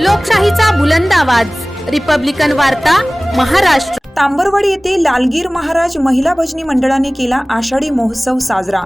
लोकशाहीचा बुलंद आवाज. रिपब्लिकन वार्ता महाराष्ट्र. तांबरवाडी येथे लालगीर महाराज महिला भजनी मंडळाने केला आषाढी महोत्सव साजरा.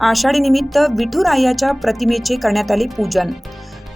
आषाढी निमित्त विठुरायाच्या प्रतिमेचे करण्यात आले पूजन.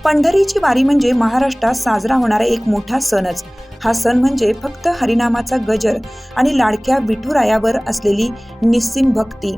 पंढरीची वारी म्हणजे महाराष्ट्रात साजरा होणारा एक मोठा सणच. हा सण म्हणजे फक्त हरिनामाचा गजर आणि लाडक्या विठुरायावर असलेली निस्सीम भक्ती.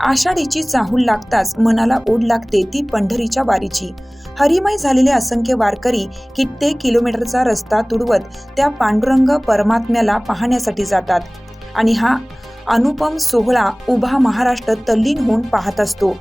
आषाढीची चाहूल लागताच मनाला ओढ लागते ती पंढरीच्या वारीची. हरिमय झालेले असंख्य वारकरी कित्येक किलोमीटरचा रस्ता तुडवत त्या पांडुरंग परमात्म्याला पाहण्यासाठी जातात आणि हा अनुपम सोहळा उभा महाराष्ट्र तल्लीन होऊन पाहत असतो.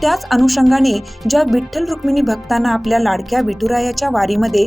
त्याच अनुषंगाने ज्या विठ्ठल रुक्मिणी भक्तांना आपल्या लाडक्या विठुरायाच्या वारीमध्ये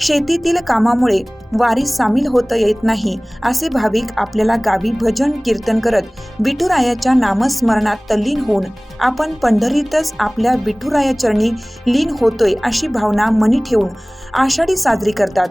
शेतीतील कामामुळे वारीत सामील होता येत नाही असे भाविक आपल्याला गावी भजन कीर्तन करत विठुरायाच्या नामस्मरणात तल्लीन होऊन आपण पंढरीतच आपल्या विठुराया चरणी लीन होतोय अशी भावना मनी ठेवून आषाढी साजरी करतात.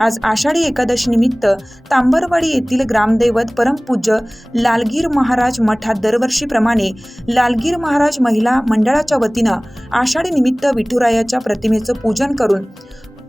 आज आषाढी एकादशी निमित्त तांबरवाडी येथील ग्रामदैवत परमपूज्य लालगीर महाराज मठात दरवर्षीप्रमाणे लालगीर महाराज महिला मंडळाच्या वतीनं आषाढी निमित्त विठुरायाच्या प्रतिमेचं पूजन करून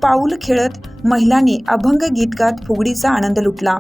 पाऊल खेळत महिलांनी अभंग गीत गात फुगडीचा आनंद लुटला.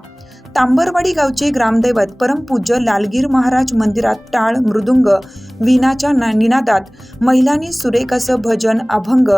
तांबरवाडी गावचे ग्रामदैवत परमपूज्य लालगीर महाराज मंदिरात टाळ मृदुंग विनाच्या ना- निनादात महिलांनी सुरेख असं भजन अभंग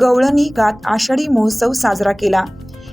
गवळणी गात आषाढी महोत्सव साजरा केला.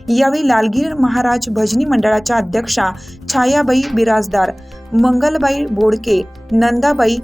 यावेळी लालगीर महाराज भजनी मंडळाच्या अध्यक्षा छायाबाई बिराजदार मंगलबाई बोडके नंदाबाई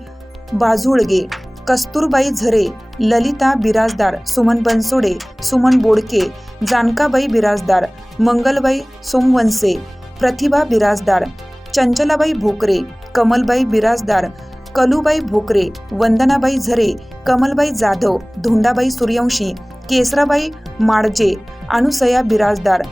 बाजुळगे कस्तुरबाई झरे ललिता बिराजदार सुमन बनसोडे सुमन बोडके जानकाबाई बिराजदार मंगलबाई सोमवंसे प्रतिभा बिराजदार चंचलाबाई भोकरे कमलबाई बिराजदार कलुबाई भोकरे वंदनाबाई झरे कमलबाई जाधव धोंडाबाई सूर्यवंशी केसराबाई माडजे अनुसया बिराजदार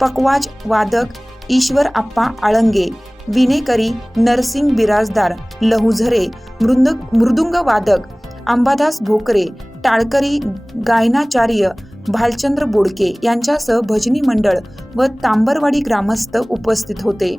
पकवाज वादक ईश्वर आप्पा आळंगे विनेकरी नरसिंग बिराजदार लहुझरे मृदुंग मृदुंग वादक अंबादास भोकरे टाळकरी गायनाचार्य भालचंद्र बोडके यांच्यासह भजनी मंडळ व तांबरवाडी ग्रामस्थ उपस्थित होते.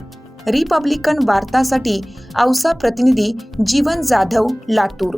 रिपब्लिकन वार्तासाठी औसा प्रतिनिधी जीवन जाधव लातूर.